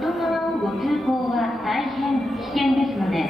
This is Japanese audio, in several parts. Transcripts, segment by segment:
外側をご通行は大変危険ですので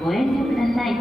ご遠慮ください。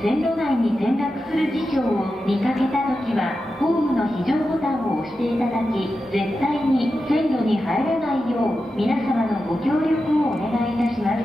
線路内に転落する事象を見かけた時はホームの非常ボタンを押していただき絶対に線路に入らないよう皆様のご協力をお願いいたします。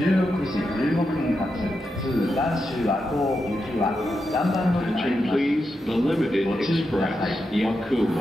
16時15分発普通 Attention please, the limited express, Yakumo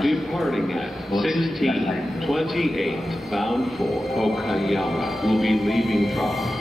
20, departing at 1628, bound for Okayama, will be leaving from